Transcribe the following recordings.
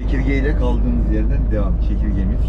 Çekirge ile kaldığımız yerden devam. Çekirgemiz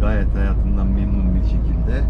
gayet hayatından memnun bir şekilde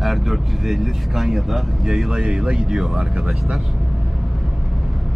R450 Scania'da yayıla yayıla gidiyor arkadaşlar.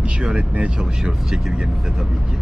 İşi öğretmeye çalışıyoruz çekirgemizde tabii ki.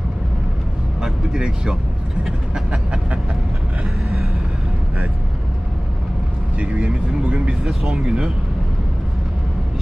Bak bu direksiyon. evet. Çekirgemizin bugün bizde son günü.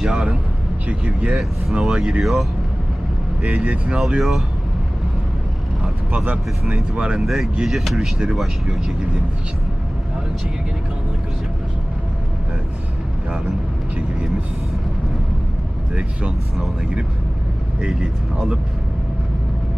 Yarın çekirge sınava giriyor. Ehliyetini alıyor. Pazartesinden itibaren de gece sürüşleri başlıyor çekirgemiz için. Yarın çekirgenin kanadını kıracaklar. Evet. Yarın çekirgemiz direksiyon sınavına girip ehliyetini alıp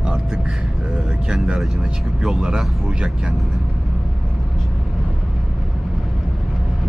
artık e, kendi aracına çıkıp yollara vuracak kendini.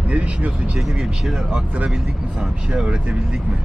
Ne düşünüyorsun çekirge? Bir şeyler aktarabildik mi sana? Bir şeyler öğretebildik mi?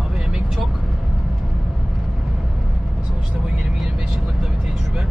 Abi emek çok. Sonuçta bu 20-25 yıllık da bir tecrübe.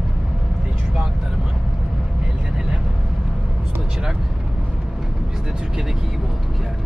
Tecrübe aktarımı. Elden ele. Usta çırak. Biz de Türkiye'deki gibi olduk yani.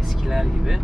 Eskiler gibi.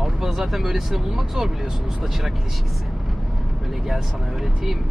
Avrupa'da zaten böylesini bulmak zor biliyorsun usta çırak ilişkisi. Böyle gel sana öğreteyim.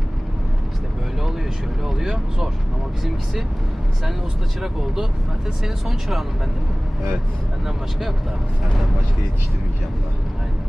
İşte böyle oluyor, şöyle oluyor. Zor. Ama bizimkisi seninle usta çırak oldu. Zaten senin son çırağınım ben değil mi? Evet. Benden başka yok daha. Senden başka yetiştirmeyeceğim daha. Aynen.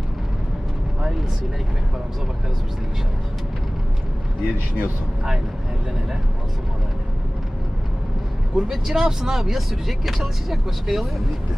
Hayırlısıyla ekmek paramıza bakarız biz de inşallah. Diye düşünüyorsun. Aynen. Elden ele. Alsın madalya. Gurbetçi ne yapsın abi? Ya sürecek ya çalışacak. Başka yolu yok. Kesinlikle.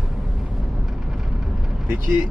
Peki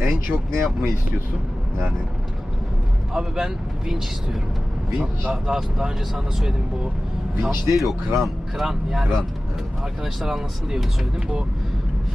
en çok ne yapmayı istiyorsun? Yani Abi ben vinç istiyorum. Vinç? Daha, daha, daha önce sana da söyledim bu vinç kamp- değil o kran. kran yani Kran, evet. arkadaşlar anlasın diye öyle söyledim. Bu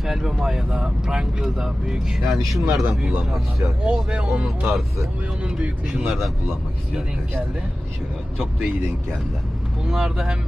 Felbemaya'da, Pringle'da büyük Yani şunlardan büyük kullanmak istiyor arkadaşlar. O ve onun, onun tarzı. O ve onun büyüklüğü. Şunlardan kullanmak istiyor iyi denk arkadaşlar. geldi. Şöyle, çok da iyi denk geldi. Bunlarda hem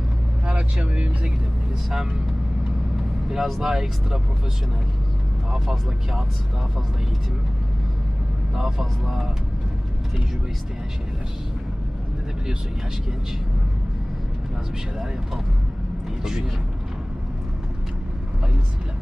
her akşam evimize gidebiliriz hem biraz daha ekstra profesyonel, daha fazla kağıt, daha fazla eğitim, daha fazla tecrübe isteyen şeyler. Ne de biliyorsun yaş genç. Biraz bir şeyler yapalım diye Tabii ki. düşünüyorum. Hayırlısıyla.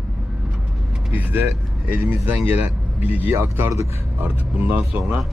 Biz de elimizden gelen bilgiyi aktardık. Artık bundan sonra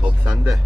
top sende.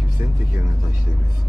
Kimsenin tekerine taş değmesin.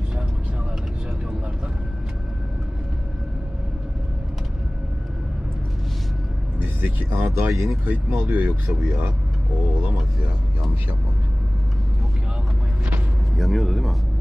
Güzel makinalarla, güzel yollarda. Bizdeki Aa, daha yeni kayıt mı alıyor yoksa bu ya? O olamaz ya. Yanlış yapmamış. Yok ya alamayı Yanıyordu değil mi?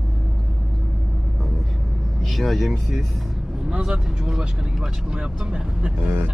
İşin acemisiyiz. Bundan zaten Cumhurbaşkanı gibi açıklama yaptım ya. Evet.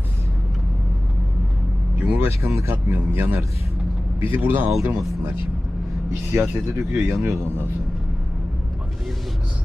Cumhurbaşkanlığı katmayalım, yanarız. Bizi buradan aldırmasınlar şimdi. İş siyasete döküyor, yanıyoruz ondan sonra. Bak da 29.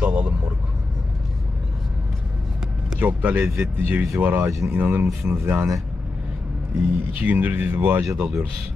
Dalalım moruk. Çok da lezzetli cevizi var ağacın, inanır mısınız yani? İyi, iki gündür biz bu ağaca dalıyoruz.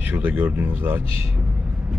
Şurada gördüğünüz ağaç.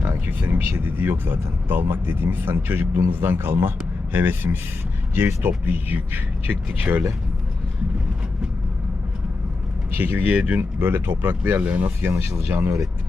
Yani kimsenin bir şey dediği yok zaten. Dalmak dediğimiz hani çocukluğumuzdan kalma hevesimiz. Ceviz toplayıcıyık. Çektik şöyle. Çekirgeye dün böyle topraklı yerlere nasıl yanaşılacağını öğrettim.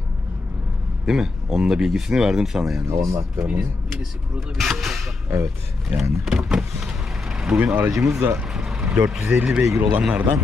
Değil mi? Onun da bilgisini verdim sana yani. Onun aktarımını. Birisi, birisi kuruda birisi toprak. Evet yani. Bugün aracımız da 450 beygir olanlardan.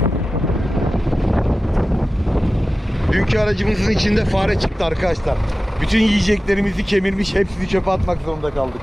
Dünkü aracımızın içinde fare çıktı arkadaşlar. Bütün yiyeceklerimizi kemirmiş, hepsini çöpe atmak zorunda kaldık.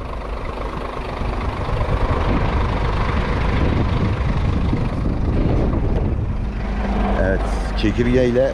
Evet, çekirgeyle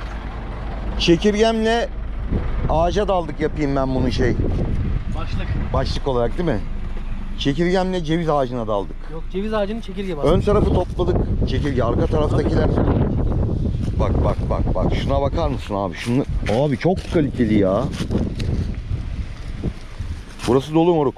çekirgemle ağaca daldık yapayım ben bunu şey Başlık. başlık olarak değil mi? Çekirgemle ceviz ağacına daldık. Yok ceviz ağacının çekirge bastı. Ön tarafı topladık çekirge. Arka taraftakiler bak bak bak bak şuna bakar mısın abi? Şunu abi çok kaliteli ya. Burası dolu moruk.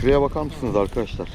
Şuraya bakar mısınız arkadaşlar?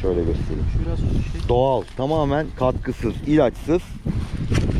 Şöyle göstereyim. Şey. Doğal, tamamen katkısız, ilaçsız.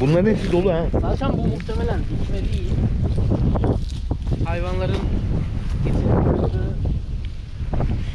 Bunların hepsi dolu ha. Zaten bu muhtemelen dikme değil. Hayvanların getirdiği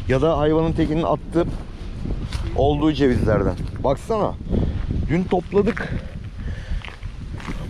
Ya da hayvanın tekinin attığı olduğu cevizlerden. Baksana. Dün topladık.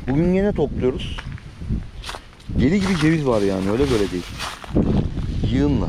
Bugün yine topluyoruz. Deli gibi ceviz var yani öyle böyle değil. Yığınla.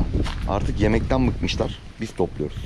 Artık yemekten bıkmışlar. Biz topluyoruz.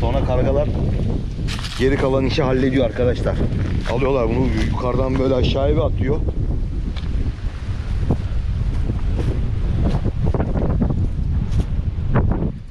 Sonra kargalar geri kalan işi hallediyor arkadaşlar. Alıyorlar bunu yukarıdan böyle aşağıya bir atıyor.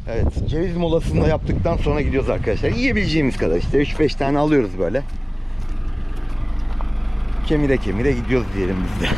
Evet, ceviz molasını da yaptıktan sonra gidiyoruz arkadaşlar. Yiyebileceğimiz kadar işte 3-5 tane alıyoruz böyle. Kemire kemire gidiyoruz diyelim biz de.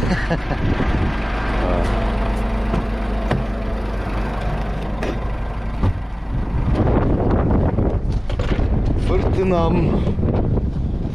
Fırtınam,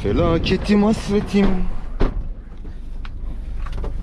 felaketim, hasretim.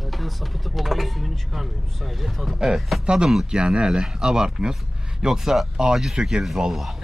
Zaten sapıtıp olayın suyunu çıkarmıyoruz. Sadece tadım. Evet, tadımlık yani öyle abartmıyoruz. Yoksa ağacı sökeriz valla.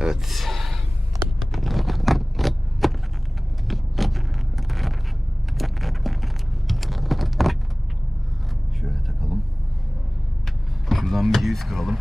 Evet. Şöyle takalım. Şuradan bir ceviz kıralım.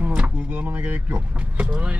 Baskın uygulamana gerek yok. Sonra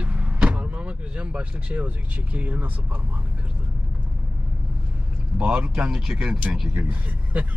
parmağıma kıracağım. Başlık şey olacak. Çekirge nasıl parmağını kırdı? Bağırırken de çekerim seni çekirge.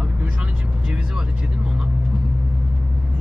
Abi Gümüşhane cev- cevizi var. Hiç yedin mi ondan?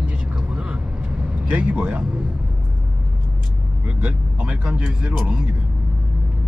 İncecik kabuğu değil mi? Şey gibi o ya. Böyle garip Amerikan cevizleri var onun gibi.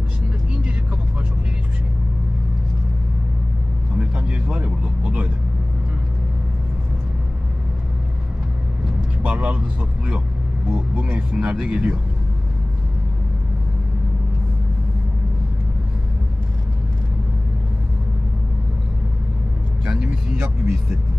Dışında incecik kabuk var. Çok ilginç bir şey. Amerikan cevizi var ya burada. O da öyle. Hı. Barlarda da satılıyor. Bu, bu mevsimlerde geliyor. Kendimi sincap gibi hissettim.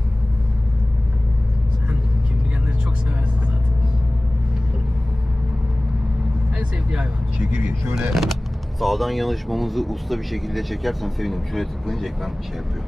Sen kemirgenleri çok seversin zaten. En sevdiği hayvan. Çekirge. Şöyle sağdan yanaşmamızı usta bir şekilde çekersen sevinirim. Şöyle tıklayınca ekran şey yapıyor.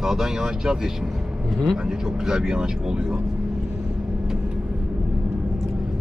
Sağdan yanaşacağız ya şimdi. Hı Bence çok güzel bir yanaşma oluyor.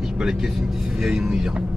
Hiç böyle kesintisiz yayınlayacağım.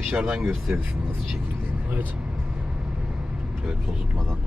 Dışarıdan gösterirsin nasıl çekildiğini. Evet. Şöyle tozutmadan.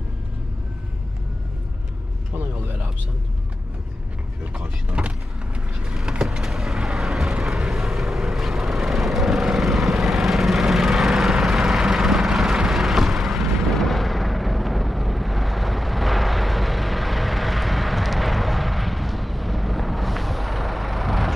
Bana yol ver abi sen. Hadi. Şöyle karşıdan.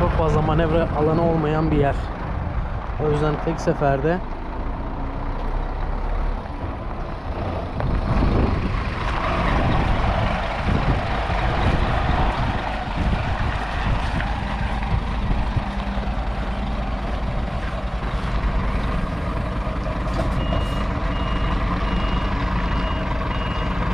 Çok fazla manevra alanı olmayan bir yer. O yüzden tek seferde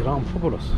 가지랑 푸브러스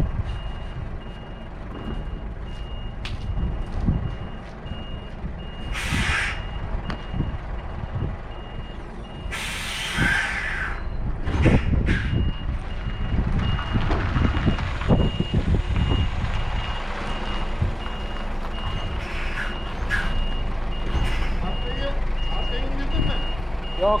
Yok.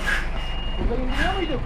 Burada indiriyor muyduk?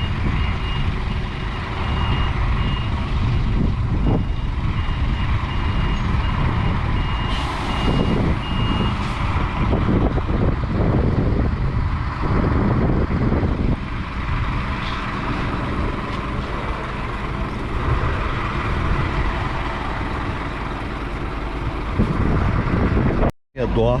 Doğa.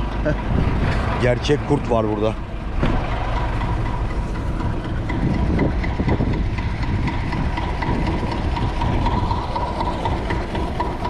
Gerçek kurt var burada.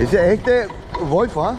Ist der Wolf, wa?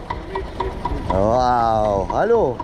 Wow, hallo.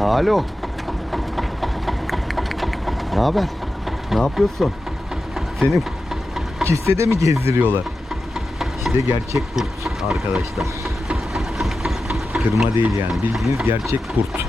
Alo. Ne haber? Ne yapıyorsun? Senin kistede mi gezdiriyorlar? İşte gerçek kurt arkadaşlar. Kırma değil yani. Bildiğiniz gerçek kurt.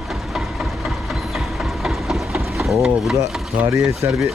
Oo bu da tarihi eser bir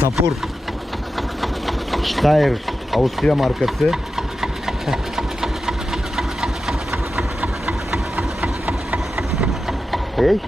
sapur. Steyr Avusturya markası. hey.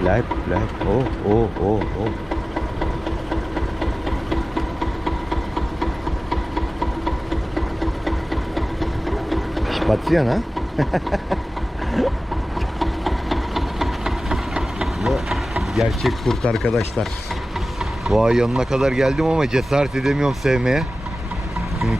Bleib, bleib. Oh, oh, oh, oh. Spazieren, ha? Gerçek kurt arkadaşlar. Vay yanına kadar geldim ama cesaret edemiyorum sevmeye.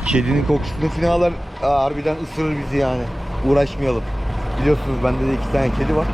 Kedinin kokusunu falan alır. Aa, harbiden ısırır bizi yani. Uğraşmayalım. Biliyorsunuz bende de iki tane kedi var.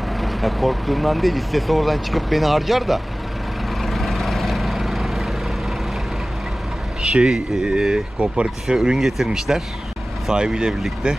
Ya korktuğumdan değil. istese oradan çıkıp beni harcar da. Şey, e, kooperatife ürün getirmişler. Sahibiyle birlikte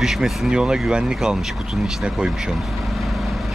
düşmesin diye ona güvenlik almış kutunun içine koymuş onu.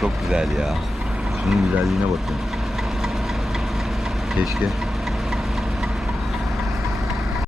Çok güzel ya. Şunun güzelliğine bakın. Keşke